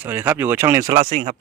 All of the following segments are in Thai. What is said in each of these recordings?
สวัสดีครับ อยู่กับช่องนินสลาซิ่งครับ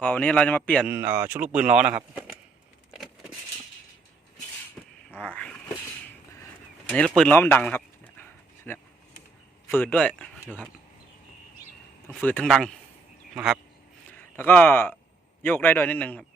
ก็วันนี้เราจะมาเปลี่ยนชุดลูกปืนล้อนะครับอันนี้ลูกปืนล้อมันดังนะครับเนี่ยฝืดด้วยดูครับทั้งฝืดทั้งดังนะครับ แล้วก็โยกได้ด้วยนิดนึงครับ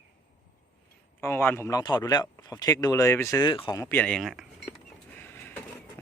เพราะเมื่อวานผมลองถอดดูแล้วผมเช็คดูเลยไปซื้อของมาเปลี่ยนเองฮะ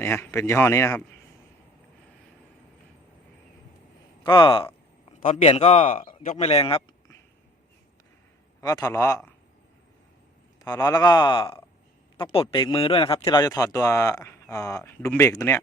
นี่ฮะเป็นยี่ห้อนี้นะครับก็ ตอนเปลี่ยนก็ยกไม่แรงครับแล้วก็ถอดล้อ ถอดล้อแล้วก็ต้องปลดเบรกมือด้วยนะครับ ที่เราจะถอดตัวดุมเบรกตัวเนี้ย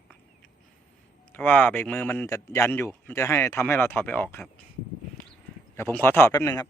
เพราะว่าเบรกมือมันจะยันอยู่ มันจะให้ทำให้เราถอดไม่ออกครับ เดี๋ยวผมขอถอดแป๊บนึงครับ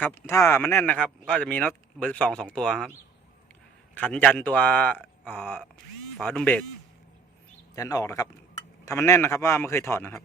ครับถ้ามันแน่นนะครับ ก็จะมีน็อตเบอร์สิบสองสองตัวครับ ขันยันตัวฝาดุมเบรกยันออกนะครับามันแน่นนะครับ ว่ามันเคยถอดนะครับ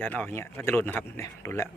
ยันออกอย่างเงี้ยก็จะหลุดนะครับเนี่ยหลุดแล้ว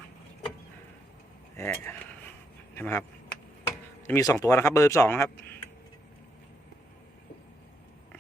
เห็นไหมครับ จะมีสองตัวนะครับ เบอร์สองนะครับ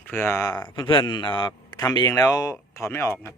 เผื่อเพื่อนๆทำเองแล้วถอดไม่ออกครับ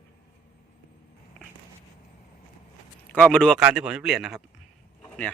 ก็มาดูอาการที่ผมจะเปลี่ยนนะครับ เนี่ย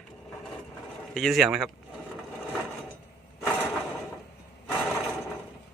ได้ยินเสียงไหมครับ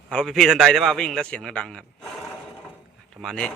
เอารถพี่ทันใดได้ว่าวิ่งแล้วเสียงดังๆครับ ประมาณนี้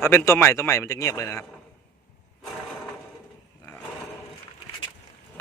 ถ้าเป็นตัวใหม่ตัวใหม่มันจะเงียบเลยนะครับ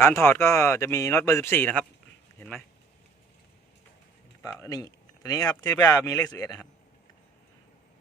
การถอดก็จะมีน็อตเบอร์สิบสี่นะครับ เห็นไหมเปล่านี่ตัวนี้ครับที่ว่ามีเลขสิบเอ็ดนะครับ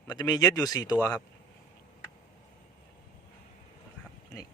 มันจะมียึดอยู่สี่ตัวครับนี่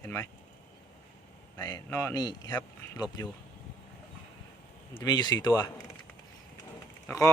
เห็นไหมไหนนอนี่ครับ หลบอยู่ จะมีอยู่สี่ตัว แล้วก็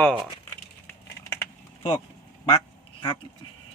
พวกปลั๊กครับ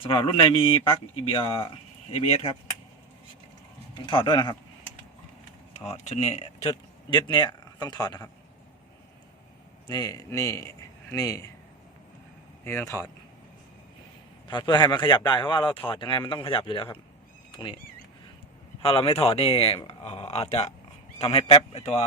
สำหรับรุ่นในมีปลั๊ก EB เอ่อ ABS ครับต้องถอดด้วยนะครับ ถอดชุดนี้ชุดยึดเนี้ยต้องถอดนะครับ นี่นี่นี่ นี่ต้องถอด ถอดเพื่อให้มันขยับได้เพราะว่าเราถอดยังไงมันต้องขยับอยู่แล้วครับ ตรงนี้ ถ้าเราไม่ถอดนี่อออาจจะทำให้แป๊บตัว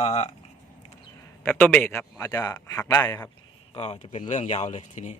แป๊บตัวเบรกครับ อาจจะหักได้ครับ ก็จะเป็นเรื่องยาวเลยทีนี้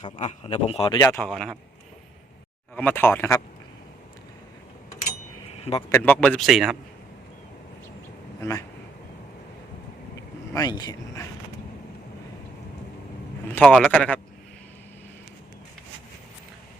นะครับอะเดี๋ยวผมขออนุญาตถอดก่อนนะครับแล้วก็มาถอดนะครับบล็อกเป็นบล็อกเบอร์สิบสี่นะครับเห็นไหมไม่เห็นผมถอดแล้วกันนะครับ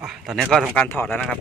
อตอนนี้ก็ทำการถอดแล้วนะครับ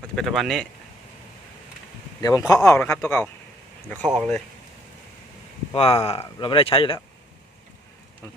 ก็จะเป็นประมาณนี้ เดี๋ยวผมเคาะออกนะครับ ตัวเก่า เดี๋ยวเคาะออกเลยว่าเราไม่ได้ใช้อยู่แล้ว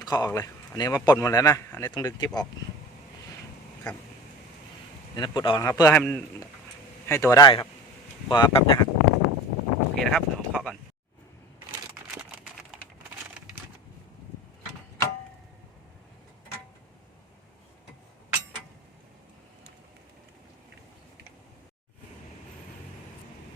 เข้าออกเลย อันนี้มาปลดหมดแล้วนะ อันนี้ต้องดึงกิ๊บออก นี่นะปลดออกนะครับ เพื่อให้มันให้ตัวได้ครับกว่าแป๊บจะหักโอเคนะครับเดี๋ยวผมเคาะก่อน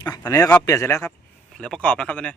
อะตอนนี้ก็เปลี่ยนเสร็จแล้วครับ เหลือประกอบนะครับตอนนี้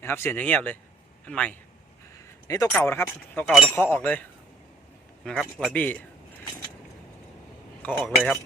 นะครับ เสียงจะเงียบเลย อันใหม่ นี่ตัวเก่านะครับ ตัวเก่าต้องเคาะออกเลยนะครับรอยบี้ เคาะออกเลยครับ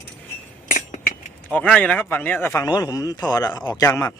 ออกง่ายอยู่นะครับ ฝั่งนี้แต่ฝั่งโน้นผมถอดอะออกยากมาก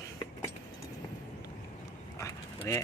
อะตัวนี้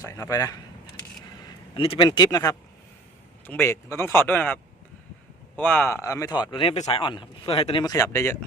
ใส่เข้าไปนะ อันนี้จะเป็นกิฟนะครับตรงเบรกเราต้องถอดด้วยนะครับ เพราะว่าไม่ถอดตัวนี้เป็นสายอ่อนครับเพื่อให้ตัวนี้มันขยับได้เยอะ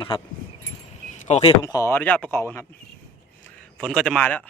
นะครับโอเคผมขออนุญาตประกอบก่อนครับ ฝนก็จะมาแล้ว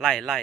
ไล่ไล่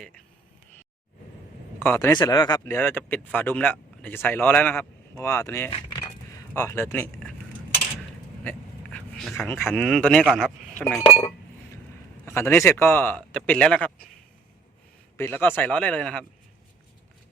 ก็ตัวนี้เสร็จแล้วนะครับ เดี๋ยวเราจะปิดฝาดุมแล้ว เดี๋ยวจะใส่ล้อแล้วนะครับ เพราะว่าตัวนี้อ๋อเหลือตัวนี้เนี่ยขันขันตัวนี้ก่อนครับช่วงหนึงขันตัวนี้เสร็จก็จะปิดแล้วนะครับ ปิดแล้วก็ใส่ล้อได้เลยนะครับ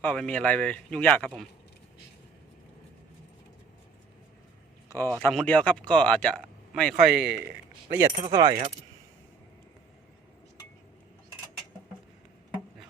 ก็ไม่มีอะไรไปยุ่งยากครับผม ก็ทำคนเดียวครับ ก็อาจจะไม่ค่อยละเอียดเท่าไหร่ครับ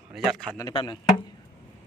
ขออนุญาตขันตัวนี้แป๊บหนึง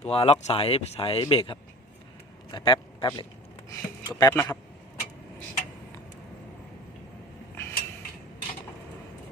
ตัวล็อกสายสายเบรกครับ สายแป๊บ แป๊บเล็กตัวแป๊บนะครับ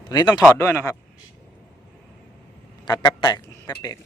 ตัวนี้ต้องถอดด้วยนะครับ กัดแป๊บแตกแป๊บเบรก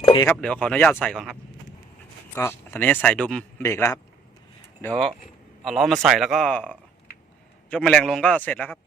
โอเคครับ เดี๋ยวขออนุญาตใส่ก่อนครับ ก็ตอนนี้ใส่ดุมเบรกแล้วครับ เดี๋ยวเอาล้อมาใส่แล้วก็ ยกแมลงลงก็เสร็จแล้วครับ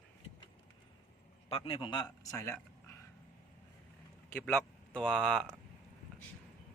ปลั๊กนี่ผมก็ใส่แล้วกิฟล็อกตัว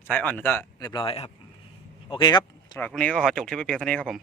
สายอ่อนก็เรียบร้อยครับ โอเคครับสำหรับคลิปนี้ก็ขอจบคลิปไปเพียงเท่านี้ครับผม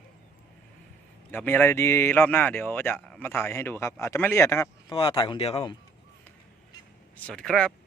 เดี๋ยวมีอะไรดีรอบหน้าเดี๋ยวจะมาถ่ายให้ดูครับ อาจจะไม่ละเอียดนะครับ เพราะว่าถ่ายคนเดียวครับผม สวัสดีครับ